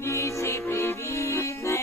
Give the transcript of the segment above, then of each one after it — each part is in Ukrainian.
вічі привітне,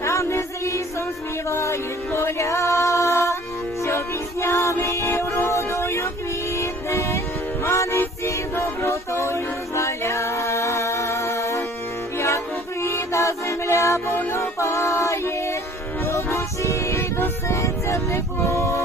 там, не з лісом співають поля, що піснями і вродою квітне, манеці добротою жаля, як укрита земля понопає, до душі до серця тепло.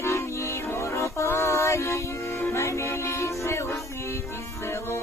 Чарівні горопаї, наймиліше у світі село.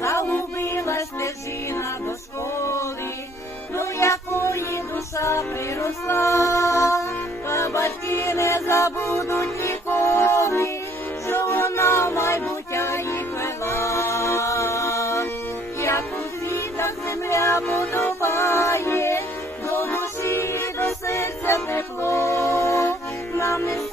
Загубила стежина до школи, до якої душа приросла, та батьки не забудуть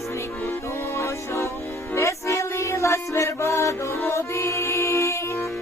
прекрасний куточок, де схилилась верба до води,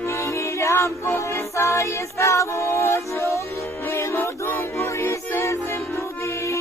і гілянко писає ставочок, вину думку і серцем туди,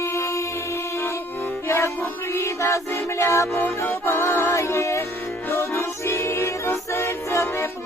як укрита земля подобає, до душі, до серця тепло,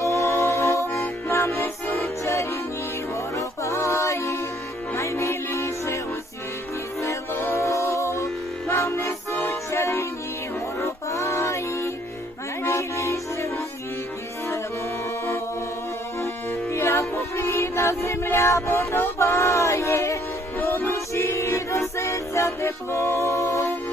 Світа земля подобає, до душі, до серця тепло,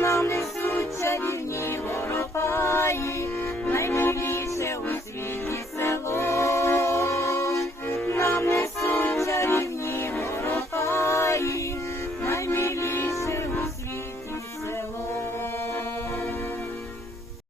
нам несуться чарівні воропаї.